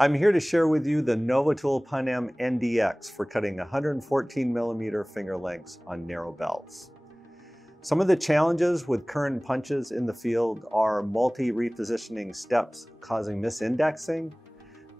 I'm here to share with you the Novitool PunM NDX for cutting 114 millimeter finger lengths on narrow belts. Some of the challenges with current punches in the field are multi-repositioning steps causing misindexing,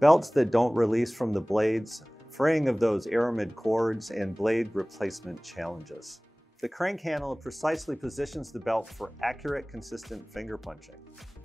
belts that don't release from the blades, fraying of those aramid cords, and blade replacement challenges. The crank handle precisely positions the belt for accurate, consistent finger punching.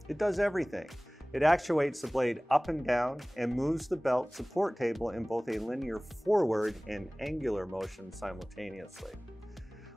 It does everything it actuates the blade up and down and moves the belt support table in both a linear forward and angular motion simultaneously.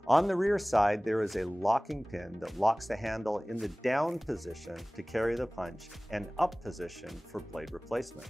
On the rear side, there is a locking pin that locks the handle in the down position to carry the punch and up position for blade replacement.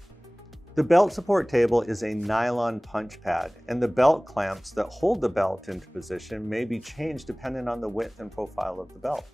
The belt support table is a nylon punch pad, and the belt clamps that hold the belt into position may be changed depending on the width and profile of the belt.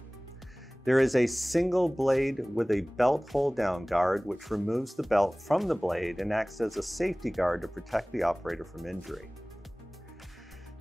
There is a single blade with a belt hold down guard which removes the belt from the blade and acts as a safety guard to protect the operator from injury.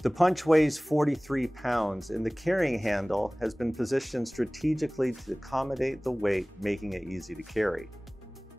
The punch weighs 43 pounds and the carrying handle has been positioned strategically to accommodate the weight, making it easy to carry.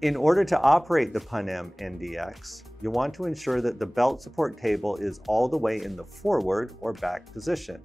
In order to operate the PunM NDX, you want to ensure that the belt support table is all the way in the forward or back position.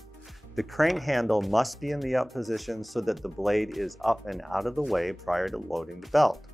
The crank handle must be in the up position so that the blade is up and out of the way prior to loading the belt.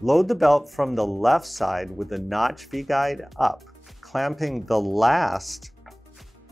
Load the belt from the left side with the notch V-guide up, clamping the last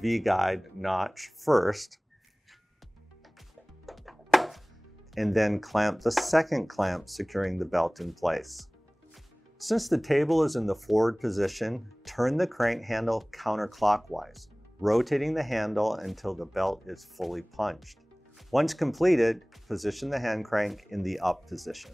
V-guide notch first, and then clamp the second clamp securing the belt in place. Since the table is in the forward position, turn the crank handle counterclockwise rotating the handle until the belt is fully punched. Once completed, position the hand crank in the up position.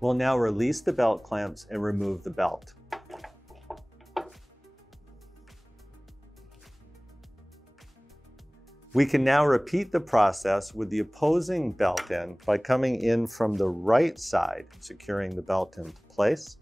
We'll now release the belt clamps and remove the belt. We can now repeat the process with the opposing belt end by coming in from the right side, securing the belt into place.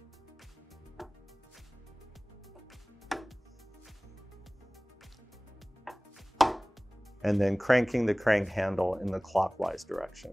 And then cranking the crank handle in the clockwise direction.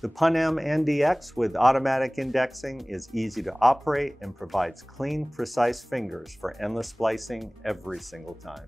The PunM NDX with automatic indexing is easy to operate and provides clean, precise fingers for endless splicing every single time.